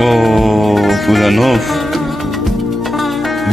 Of ulan of.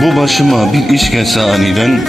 Bu başıma bir iş gelse aniden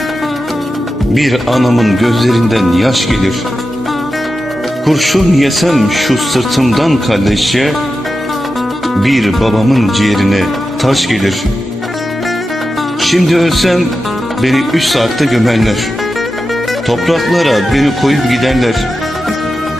Bir anamın gözlerinden yaş gelir. Kurşun yesem şu sırtımdan kalleşçe Bir babamın ciğerine taş gelir. Şimdi ölsem beni üç saatte gömerler. Topraklara beni koyup giderler.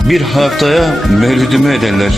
Bir haftaya mevlüdümü ederler.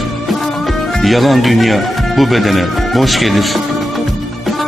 Yalan dünya bu bedene. Boş gelir.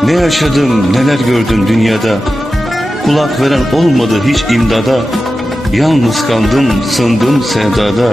Ne yaşadım neler gördüm dünyada? Kulak veren olmadı hiç imdada. Yalnız kaldım sındım sevdada.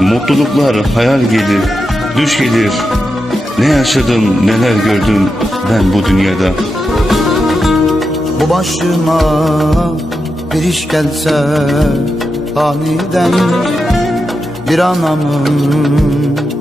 Mutluluklar hayal gelir düş gelir. Ne yaşadım neler gördüm ben bu dünyada? Bu başıma bir iş gelse aniden Bir anamın